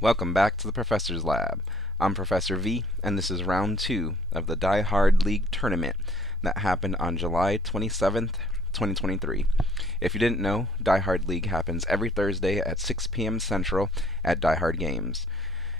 Welcome back to the Professor's Lab. I'm Professor V, and this is round two of the Die Hard League tournament that happened on July 27th, 2023. If you didn't know, Die Hard League happens every Thursday at 6 p.m. Central at Die Hard Games,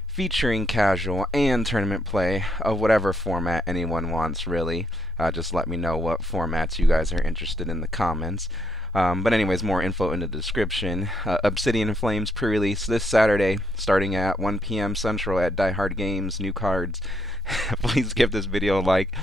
featuring casual and tournament play of whatever format anyone wants, really. Uh, just let me know what formats you guys are interested in the comments. Um, but anyways, more info in the description. Uh, Obsidian Flames pre-release this Saturday, starting at 1 p.m. Central at Die Hard Games. New cards. Please give this video a like,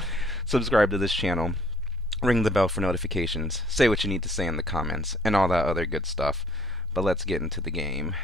subscribe to this channel, ring the bell for notifications, say what you need to say in the comments, and all that other good stuff. But let's get into the game.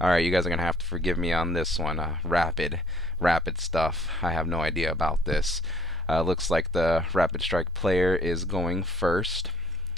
Alright, you guys are going to have to forgive me on this one. Uh, rapid, rapid stuff. I have no idea about this. Uh, looks like the Rapid Strike player is going first.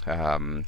Um,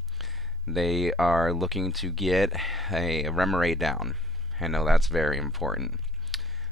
they are looking to get a Remoraid down. I know that's very important.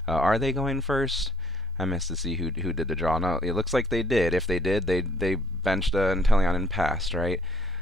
Uh, are they going first? I missed to see who who did the draw. No, it looks like they did. If they did, they they benched uh, Inteleon and passed, right?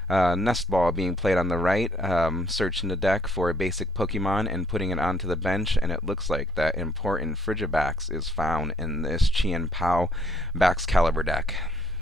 Uh, nest ball being played on the right, um, searching the deck for a basic Pokemon and putting it onto the bench, and it looks like that important Frigibax is found in this Chien Pao Baxcalibur deck.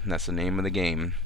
that's the name of the game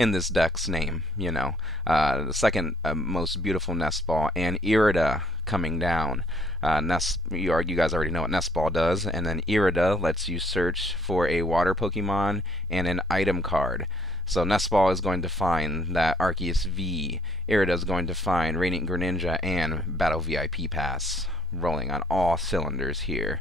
in this deck's name, you know. Uh, the second uh, most beautiful nest ball, and Irida coming down. Uh, nest, you, are, you guys already know what nest ball does, and then Irida lets you search for a water Pokemon and an item card. So Nest Ball is going to find that Arceus V, Irida is going to find Radiant Greninja, and Battle VIP Pass. Rolling on all cylinders here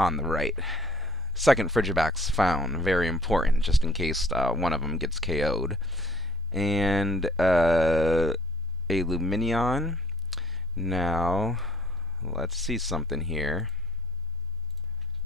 on the right. Second Frigibax found, very important, just in case uh, one of them gets KO'd. And uh, a Lumineon. Now, let's see something here.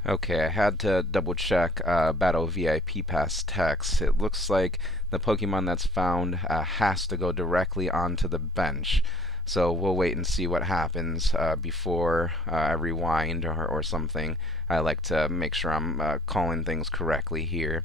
Okay, I had to double check uh, Battle VIP Pass text. It looks like the Pokemon that's found uh, has to go directly onto the bench. So we'll wait and see what happens uh, before uh, I rewind or, or something. I like to make sure I'm uh, calling things correctly here.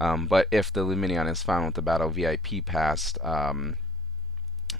Um, but if the Lumineon is found with the Battle VIP pass, um,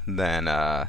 then uh,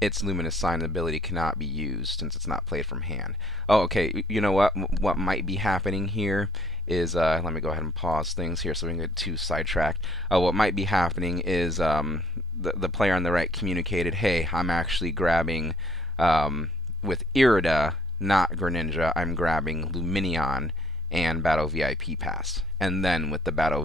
its Luminous Sign ability cannot be used since it's not played from hand. Oh, okay. You know what? What might be happening here is uh, let me go ahead and pause things here so we can get too sidetracked. Uh, what might be happening is um, the, the player on the right communicated, hey, I'm actually grabbing um, with Irida, not Greninja, I'm grabbing Lumineon and Battle VIP Pass. And then with the Battle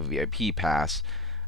VIP Pass,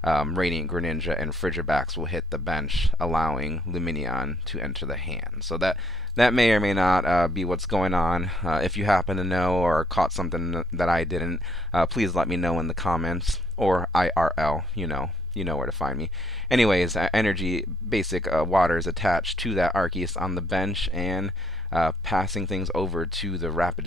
um, Radiant Greninja and Frigibax will hit the bench, allowing Lumineon to enter the hand. So that that may or may not uh, be what's going on. Uh, if you happen to know or caught something that I didn't, uh, please let me know in the comments or IRL. You know, you know where to find me. Anyways, uh, energy basic uh, water is attached to that Arceus on the bench and uh, passing things over to the Rapid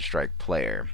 Strike player.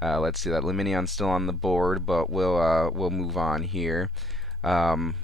let's see that Lumineon's still on the board, but we'll we'll move on here. Um,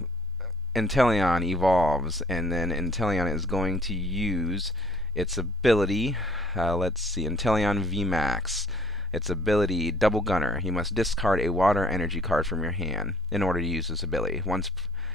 Inteleon evolves, and then Inteleon is going to use its ability, uh, let's see, Inteleon VMAX. Its ability, Double Gunner. You must discard a water energy card from your hand in order to use this ability. Once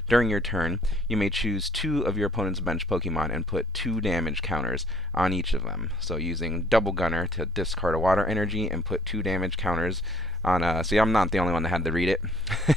during your turn, you may choose two of your opponent's bench Pokemon and put two damage counters on each of them. So using Double Gunner to discard a water energy and put two damage counters on a, see I'm not the only one that had to read it.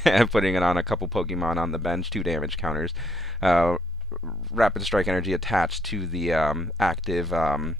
Putting it on a couple Pokemon on the bench, two damage counters. Uh, rapid strike energy attached to the um, active um,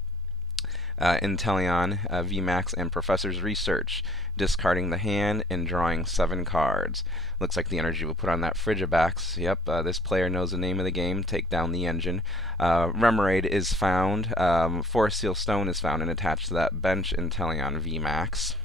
uh, Inteleon, uh, VMAX, and Professor's Research, discarding the hand and drawing seven cards. Looks like the energy will put on that Frigibax. Yep, uh, this player knows the name of the game. Take down the engine. Uh, Remoraid is found. Um, Forest Seal Stone is found and attached to that bench Inteleon VMAX.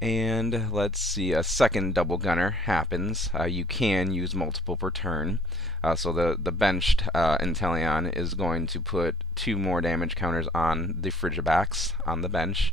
And let's see, a second double gunner happens. Uh, you can use multiple per turn. Uh, so the, the benched uh, Inteleon is going to put two more damage counters on the Frigibax on the bench.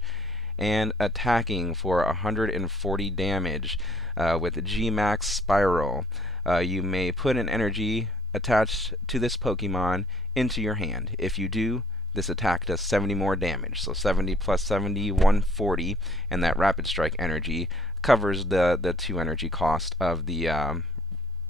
And attacking for 140 damage uh, with G-Max Spiral. Uh, you may put an energy attached to this Pokemon into your hand. If you do, this attack does 70 more damage. So 70 plus 70, 140, and that rapid strike energy covers the, the two energy cost of the um,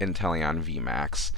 Inteleon VMAX.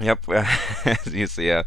Yep, as you see, uh,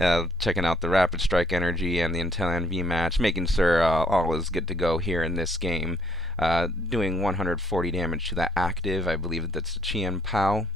uh, checking out the Rapid Strike Energy and the Inteleon VMAX, making sure uh, all is good to go here in this game. Uh, doing 140 damage to that active, I believe that's Chien-Pao.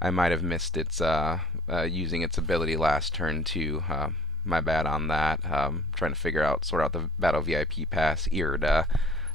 I might have missed its uh, uh, using its ability last turn too. Uh, my bad on that. Um, trying to figure out, sort out the Battle VIP Pass Irida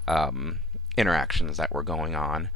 um, interactions that were going on.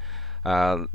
Uh,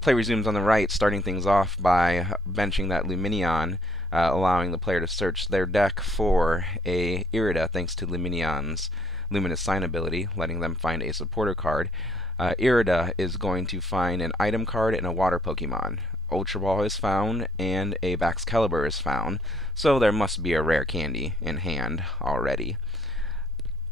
play resumes on the right, starting things off by benching that Lumineon, uh, allowing the player to search their deck for a Irida thanks to Lumineon's Luminous Sign ability, letting them find a supporter card. Uh, Irida is going to find an item card and a water Pokemon. Ultra Ball is found, and a Baxcalibur is found, so there must be a rare candy in hand already.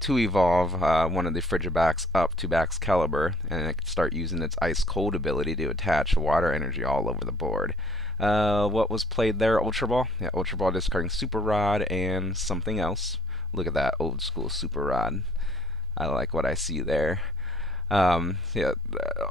To evolve uh, one of the Frigibax up to Baxcalibur, and it can start using its Ice Cold ability to attach water energy all over the board. Uh, what was played there? Ultra Ball? Yeah, Ultra Ball discarding Super Rod and something else. Look at that old school Super Rod. I like what I see there. Um, yeah,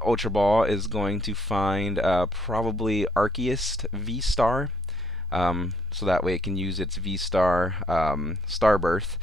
Ultra Ball is going to find uh, probably Arceus V Star, um, so that way it can use its V Star um, Starbirth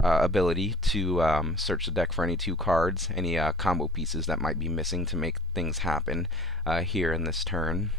uh, ability to um, search the deck for any two cards, any uh, combo pieces that might be missing to make things happen uh, here in this turn.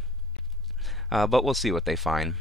Uh, but we'll see what they find.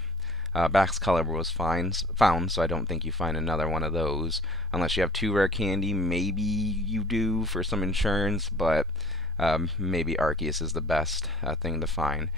Uh, Baxcalibur was finds, found, so I don't think you find another one of those. Unless you have two rare candy, maybe you do for some insurance, but um, maybe Arceus is the best uh, thing to find.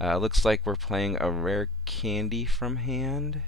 Uh, looks like we're playing a rare candy from hand.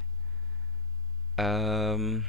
Um,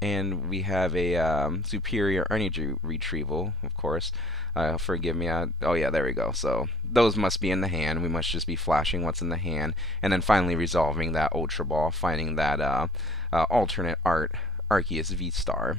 and we have a um, superior energy retrieval, of course. Uh, forgive me. I, oh yeah, there we go. So those must be in the hand. We must just be flashing what's in the hand, and then finally resolving that Ultra Ball, finding that uh, uh, alternate art Arceus V Star.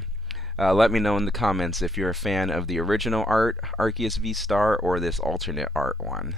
Uh, let me know in the comments if you're a fan of the original art Arceus V Star or this alternate art one.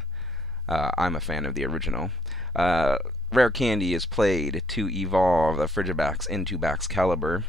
Uh, I'm a fan of the original. Uh, Rare Candy is played to evolve the Frigibax into Baxcalibur.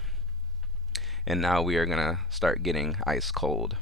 And now we are going to start getting ice cold.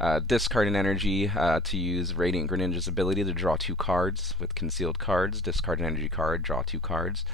Uh, discarding energy uh, to use Radiant Greninja's ability to draw two cards with concealed cards. Discard an energy card, draw two cards.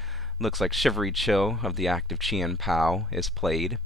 Looks like Shivery Chill of the active Chien-Pao is played.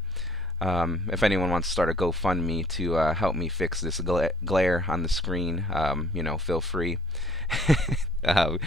Um, if anyone wants to start a GoFundMe to uh, help me fix this gla glare on the screen, um, you know, feel free. uh,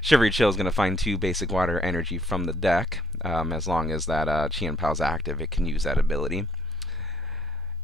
Shivery Chill is going to find two basic water energy from the deck. Um, as long as that uh, Chien-Pao is active, it can use that ability.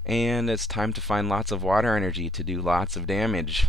And it's time to find lots of water energy to do lots of damage.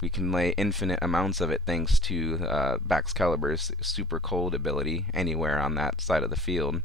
We can lay infinite amounts of it thanks to uh, Baxcalibur's super cold ability anywhere on that side of the field.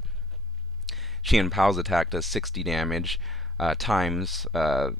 Chien-Pao's attack does 60 damage uh, times uh,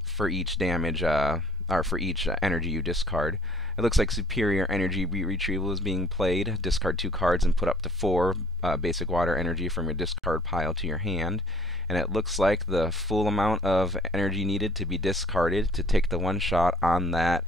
for each damage, uh, or for each energy you discard. It looks like Superior Energy Retrieval is being played. Discard two cards and put up to four uh, basic water energy from your discard pile to your hand and it looks like the full amount of energy needed to be discarded to take the one shot on that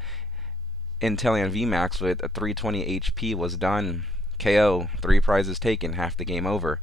Inteleon VMAX with a 320 HP was done. KO, three prizes taken, half the game over.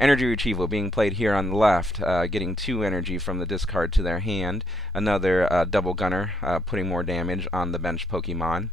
Energy retrieval being played here on the left, uh, getting two energy from the discard to their hand. Another uh, double gunner, uh, putting more damage on the bench Pokemon.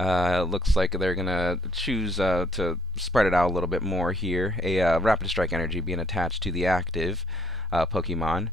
Uh, looks like they're going to choose uh, to spread it out a little bit more here. A Rapid Strike Energy being attached to the active Pokemon.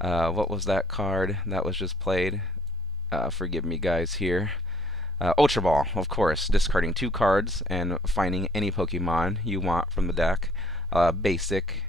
What was that card that was just played? Forgive me, guys, here. Ultra Ball, of course. Discarding two cards and finding any Pokemon you want from the deck. basic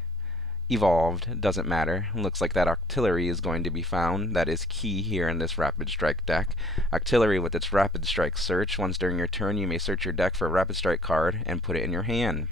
evolved, doesn't matter. Looks like that Octillery is going to be found. That is key here in this Rapid Strike deck. Octillery with its Rapid Strike search. Once during your turn, you may search your deck for a Rapid Strike card and put it in your hand.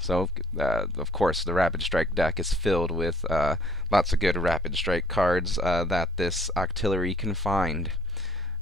So, uh, of course, the Rapid Strike deck is filled with uh, lots of good Rapid Strike cards uh, that this Octillery can find.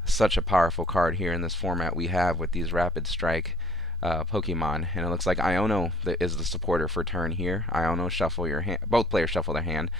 Such a powerful card here in this format we have with these Rapid Strike uh, Pokemon, and it looks like Iono is the supporter for turn here. Iono, shuffle your hand. Both players shuffle their hand,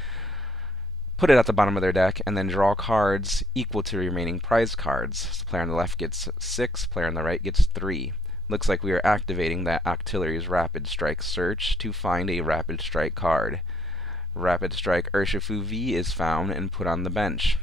put it at the bottom of their deck, and then draw cards equal to remaining prize cards. So player on the left gets six, player on the right gets three. Looks like we are activating that Octillery's Rapid Strike search to find a Rapid Strike card. Rapid Strike Urshifu V is found and put on the bench.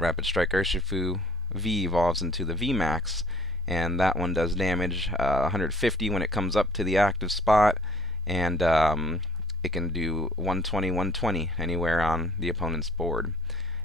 Rapid Strike Urshifu V evolves into the VMAX, and that one does damage uh, 150 when it comes up to the active spot, and um, it can do 120, 120 anywhere on the opponent's board.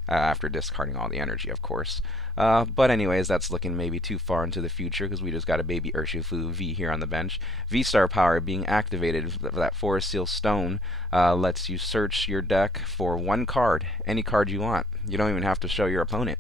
Uh, after discarding all the energy, of course. Uh, but anyways, that's looking maybe too far into the future because we just got a baby Urshifu V here on the bench. V-Star power being activated for that Forest Seal Stone uh, lets you search your deck for one card, any card you want. You don't even have to show your opponent.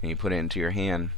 And you put it into your hand.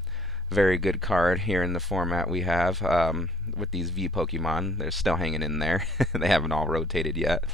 Very good card here in the format we have um, with these V Pokemon. They're still hanging in there. they haven't all rotated yet.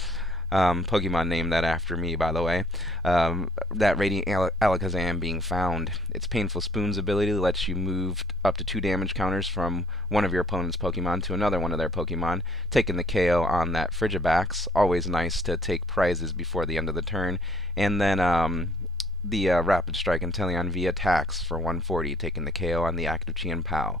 Um, Pokemon named that after me, by the way. Um, that Radiant Al Alakazam being found. Its Painful Spoons ability lets you move up to two damage counters from one of your opponent's Pokemon to another one of their Pokemon, taking the KO on that Frigibax. Always nice to take prizes before the end of the turn. And then um, the uh, Rapid Strike Inteleon V attacks for 140, taking the KO on the active Chien-Pao.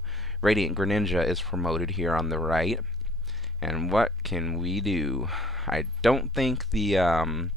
Radiant Greninja is promoted here on the right. And what can we do? I don't think the um,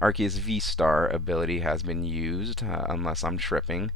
Arceus V-Star ability has been used, uh, unless I'm tripping.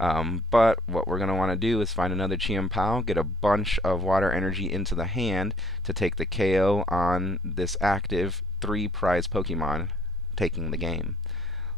Um, but what we're going to want to do is find another Chien-Pao, get a bunch of water energy into the hand to take the KO on this active three prize Pokemon taking the game.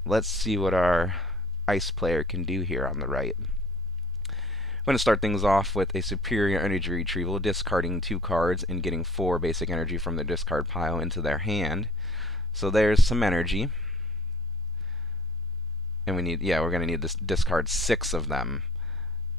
Let's see what our ice player can do here on the right. Going to start things off with a superior energy retrieval, discarding two cards and getting four basic energy from the discard pile into their hand. So there's some energy. And we need, yeah, we're going to need to discard six of them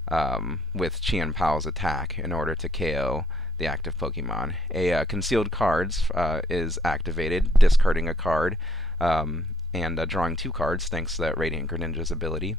um, with Chien-Pao's attack in order to KO the active Pokemon. A uh, concealed cards uh, is activated, discarding a card um, and uh, drawing two cards thanks to that Radiant Greninja's ability.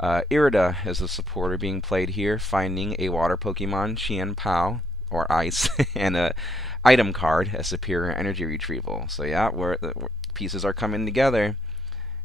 Uh, Irida is a supporter being played here, finding a water Pokemon, Chien-Pao, or Ice, and a item card, a superior energy retrieval. So yeah, we're, the pieces are coming together.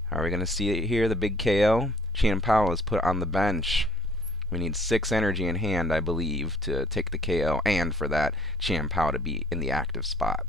Are we going to see it here, the big KO? Chien-Pao is put on the bench. We need six energy in hand, I believe, to take the KO, and for that Chien-Pao to be in the active spot.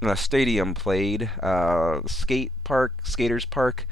The stadium played, uh, skate park, skaters park.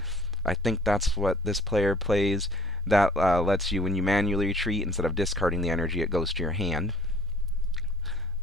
I think that's what this player plays. That uh, lets you, when you manually retreat, instead of discarding the energy, it goes to your hand.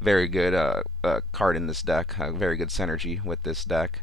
Very good uh, uh, card in this deck. very good synergy with this deck.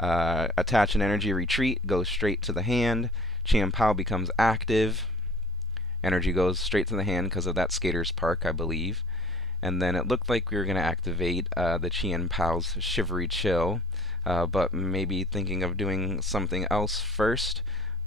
Uh, attach an energy retreat, goes straight to the hand. Chien-Pao becomes active. Energy goes straight to the hand because of that Skater's Park, I believe. And then it looked like we were going to activate uh, the Chien-Pao's Shivery Chill uh, but maybe thinking of doing something else first.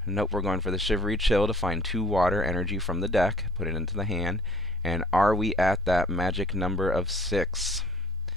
Nope, we're going for the Shivery Chill to find two water energy from the deck, put it into the hand, and are we at that magic number of 6?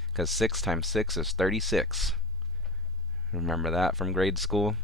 Because 6 times 6 is 36. Remember that from grade school?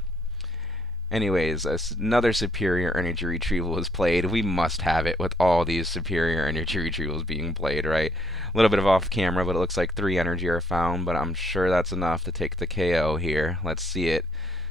Anyways, another superior energy retrieval is played. We must have it with all these superior energy retrievals being played, right? A little bit of off camera, but it looks like three energy are found, but I'm sure that's enough to take the KO here. Let's see it.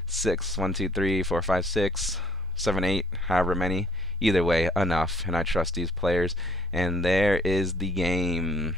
Six, one, two, three, four, five, six, seven, eight, however many. Either way, enough, and I trust these players. And there is the game.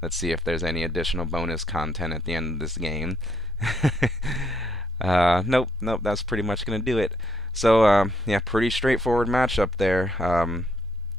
Let's see if there's any additional bonus content at the end of this game. Uh, nope, nope, that's pretty much going to do it. So, um, yeah, pretty straightforward matchup there. Um,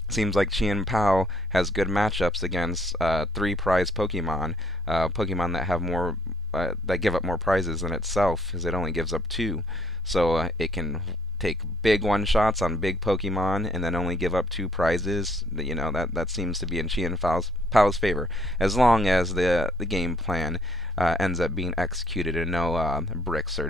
seems like Chien-Pao has good matchups against uh, three prize Pokemon, uh, Pokemon that have more, uh, that give up more prizes than itself, because it only gives up two. So uh, it can take big one shots on big Pokemon and then only give up two prizes. You know that that seems to be in Chi Chien-Pao's favor, as long as the the game plan uh, ends up being executed and no uh, bricks are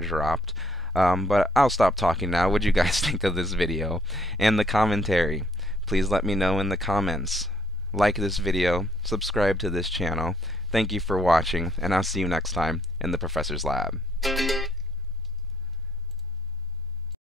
dropped. Um, but I'll stop talking now. What do you guys think of this video and the commentary? Please let me know in the comments. Like this video, subscribe to this channel. Thank you for watching, and I'll see you next time in the Professor's Lab.